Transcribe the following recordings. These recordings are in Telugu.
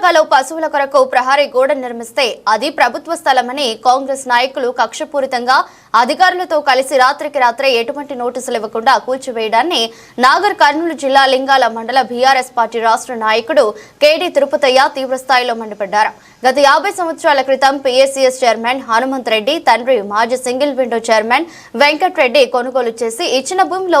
సొంత పశువుల కొరకు ప్రహారీ గోడ నిర్మిస్తే అది ప్రభుత్వ స్థలమని కాంగ్రెస్ నాయకులు కక్షపూరితంగా అధికారులతో కలిసి రాత్రికి రాత్రే ఎటువంటి నోటీసులు ఇవ్వకుండా కూల్చివేయడాన్ని నాగర్ కర్నూలు జిల్లా లింగాల మండల బీఆర్ఎస్ పార్టీ రాష్ట్ర నాయకుడు కేడీ తిరుపతయ్య తీవ్రస్థాయిలో మండిపడ్డారు. గత యాభై సంవత్సరాల క్రితం పీఎస్సీఎస్ చైర్మన్ హనుమంత్ రెడ్డి తండ్రి మాజీ single window chairman Venkat Reddy కొనుగోలు చేసి ఇచ్చిన భూమిలో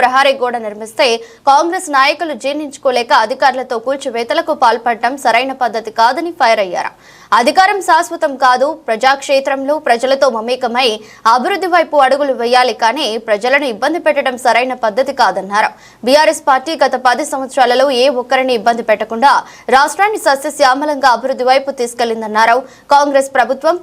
ప్రహారీ గోడ నిర్మిస్తే కాంగ్రెస్ నాయకులు జీర్ణించుకోలేక అధికారులతో కూల్చివేతలకు పాల్పడటం సరైన పద్ధతి కాదని ఫైర్ అయ్యారు? అధికారం శాశ్వతం కాదు ప్రజాక్షేత్రంలో ప్రజలతో మమేకమై అభివృద్ధి వైపు అడుగులు వేయాలి కానీ ప్రజలను ఇబ్బంది పెట్టడం సరైన పద్ధతి కాదన్నారు. బీఆర్ఎస్ పార్టీ గత పది సంవత్సరాలలో ఏ ఒక్కరిని ఇబ్బంది పెట్టకుండా రాష్ట్రాన్ని సస్యశ్యామలంగా అభివృద్ధి వైపు తీసుకెళ్ళిందన్నారు. కాంగ్రెస్ ప్రభుత్వం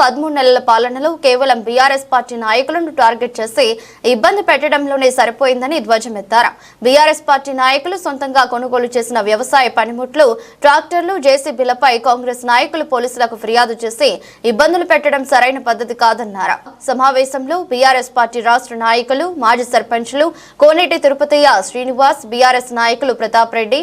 పదమూడు నెలల పాలనలో కేవలం బీఆర్ఎస్ పార్టీ నాయకులను టార్గెట్ చేసి ఇబ్బంది పెట్టడంలోనే సరిపోయిందని ధ్వజమెత్తారు. బీఆర్ఎస్ పార్టీ నాయకులు సొంతంగా కొనుగోలు చేసిన వ్యవసాయ పనిముట్లు ట్రాక్టర్లు జేసీబీలపై కాంగ్రెస్ నాయకులు పోలీసులకు ఫిర్యాదు చేసి ఇబ్బందులు పెట్టడం సరైన పద్ధతి కాదన్నారు. సమావేశంలో బీఆర్ఎస్ పార్టీ రాష్ట్ర నాయకులు మాజీ సర్పంచ్లు కోనేటి తిరుపతయ్య శ్రీనివాస్ బీఆర్ఎస్ నాయకులు Pratap Reddy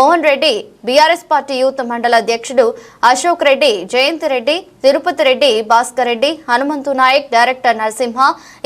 Mohan Reddy BRS party youth మండల అధ్యక్షుడు అశోక్ రెడ్డి జయంత్ రెడ్డి తిరుపతి రెడ్డి భాస్కర్ రెడ్డి హనుమంతు నాయక్ డైరెక్టర్ నరసింహ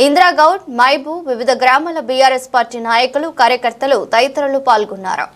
ఇందిరాగౌడ్ మైబు వివిధ గ్రామాల బీఆర్ఎస్ పార్టీ నాయకులు కార్యకర్తలు తదితరులు పాల్గొన్నారు.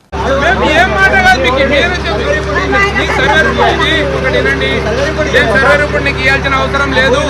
మేము ఏం మాట్లాడాలి మీకు నేను చెప్తున్నా మీకు సర్వే ఒకటి వినండి నేను సర్వే రూపాయి నీకు ఇవ్వాల్సిన అవసరం లేదు?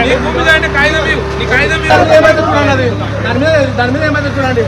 నీ భూమి దాన్ని కాగితం ఇవ్వు. నీ కాగితం ఇవ్వు. దాని మీద దాని మీద ఏమైతే చూడండి?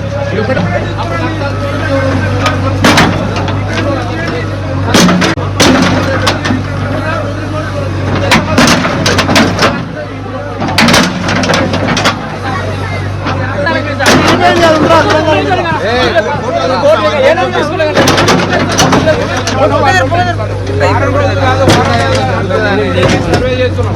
వారం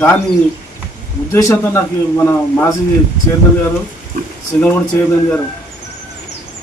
దాని ఉద్దేశంతో నాకు మన మాజీ చైర్మన్ గారు సింగల్గూడ చైర్మన్ గారు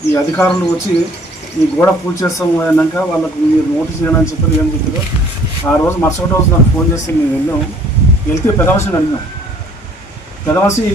ఈ అధికారులు వచ్చి ఈ గోడ పూజ చేస్తాం అన్నాక వాళ్ళకు మీరు నోటీస్ చేయడం అని చెప్పారు ఏం చెప్పారు. ఆ రోజు మరుసటి రోజు నాకు ఫోన్ చేస్తే మేము వెళ్ళాం వెళ్తే పెదవసిని అడిగినాం పెదవసి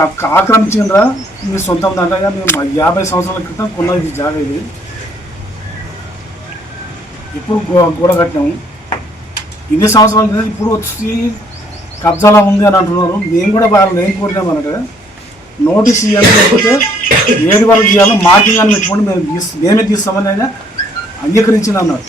ఆక్- ఆక్రమించిండ్రా మీ సొంతం దాంట్లో మేము యాభై సంవత్సరాల క్రితం కొన్న ఇది జాగా ఇది. ఇప్పుడు గో- గోడ కట్టినాము ఇన్ని సంవత్సరాల క్రితం ఇప్పుడు వచ్చి కబ్జాలా ఉంది అని అంటున్నారు. మేము కూడా వాళ్ళు ఏం కోరినామనంటే నోటీస్ ఇవ్వాలి లేకపోతే ఏది వరకు చేయాలో మార్కింగ్ అని పెట్టుకోండి మేము గీస్- మేమే తీస్తామని ఆయన అంగీకరించింది అన్నారు.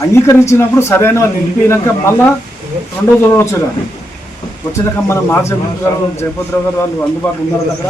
అంగీకరించినప్పుడు సరైన వాళ్ళు వెళ్ళిపోయినాక మళ్ళా రెండో రోజు వచ్చారు వచ్చినాక మన మాజీ మంత్రి గారు జయపతిరావు గారు వాళ్ళు అందుబాటులో ఉన్నారు అక్కడ.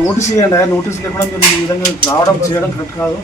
నోటీస్ ఇవ్వండి ఆ నోటీస్ లేకుండా మీరు ఈ విధంగా రావడం చేయడం కరెక్ట్ కాదు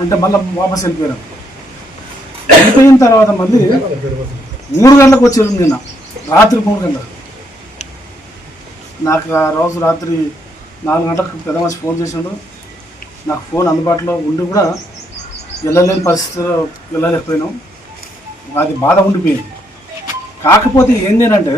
అంటే మళ్ళీ వాపస్ వెళ్ళిపోయారు. వెళ్ళిపోయిన తర్వాత మళ్ళీ మూడు గంటలకు వచ్చారు నిన్న రాత్రి మూడు గంటలకు. నాకు ఆ రోజు రాత్రి నాలుగు గంటలకు పెద్ద మనిషి ఫోన్ చేశాడు నాకు ఫోన్ అందుబాటులో ఉండి కూడా వెళ్ళలేని పరిస్థితిలో వెళ్ళలేకపోయినాం. అది బాధ ఉండిపోయింది. కాకపోతే ఏంటంటే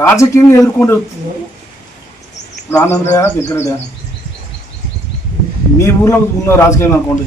రాజకీయంగా ఎదుర్కొని ఇప్పుడు ఆనందయ్య దగ్గరడే మీ ఊర్లో ఉన్న రాజకీయం అనుకోండి.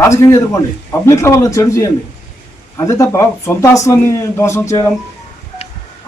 రాజకీయంగా ఎదుర్కోండి. పబ్లిక్లో వాళ్ళని చెడు చేయండి. అంతే తప్ప సొంత ఆస్తులని ధ్వంసం చేయడం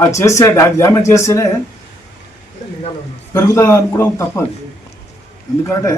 అది చేస్తే డ్యామేజ్ చేస్తేనే పెరుగుతుంది అనుకోవడం తప్పది. ఎందుకంటే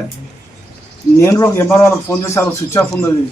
నేను కూడా ఒక ఎంఆర్ వాళ్ళకి ఫోన్ చేసి అలా స్విచ్ ఆఫ్ ఉన్నది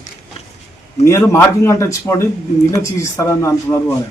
మీరు మార్కింగ్ అంటే ఇచ్చిపోండి మీరే తీసిస్తారని అంటున్నారు వాళ్ళు.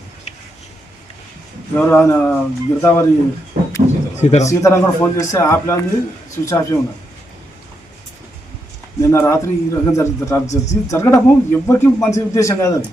ఎవరు ఆయన గిరిదావరి సీతారాం. కూడా ఫోన్ చేస్తే ఆ ప్లాన్ స్విచ్ ఆఫ్ ఉన్నది నిన్న రాత్రి ఈ రకంగా జరుగుతుంది జరగడము ఎవరికి మంచి ఉద్దేశం కాదు అది.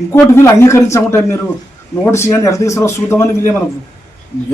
ఇంకోటి వీళ్ళు అంగీకరించకుంటే మీరు నోటీస్ ఇవ్వండి ఎక్కడ తీసుకురా చూద్దామని వీళ్ళే మనకు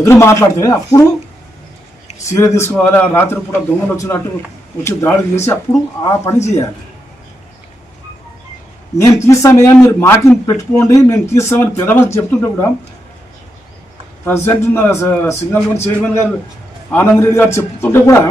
ఎదురు మాట్లాడితే అప్పుడు సీరియస్ తీసుకోవాలి ఆ రాత్రి పూట దొంగలు వచ్చినట్టు వచ్చి దాడి చేసి అప్పుడు ఆ పని చేయాలి. మేము తీస్తామయ్యా మీరు మాకి పెట్టుకోండి మేము తీస్తామని పెదవని చెప్తుంటే కూడా ప్రెసిడెంట్ ఉన్న సిగ్నల్ చైర్మన్ గారు ఆనంద్ రెడ్డి గారు చెప్తుంటే కూడా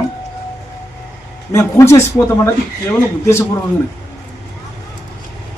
మేము కూల్చేసిపోతామన్నది కేవలం ఉద్దేశపూర్వకంగానే.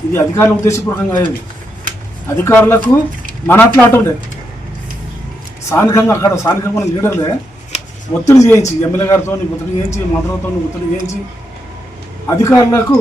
ఇది అధికారుల ఉద్దేశపూర్వకంగా లేదు అధికారులకు మన అట్లా అటుండే స్థానికంగా అక్కడ స్థానికంగా ఉన్న లీడర్లే ఒత్తిడి చేయించి ఎమ్మెల్యే గారితో ఒత్తిడి చేయించి మంత్రులతో ఒత్తిడి చేయించి అధికారులకు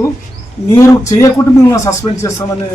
మీరు చేయకుండా మిమ్మల్ని సస్పెండ్ చేస్తామనే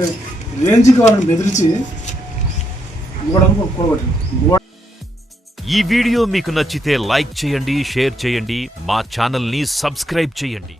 రేంజ్కి వాళ్ళని బెదిరించి ఈ వీడియో మీకు నచ్చితే లైక్ చేయండి షేర్ చేయండి మా ఛానల్ని సబ్స్క్రైబ్ చేయండి.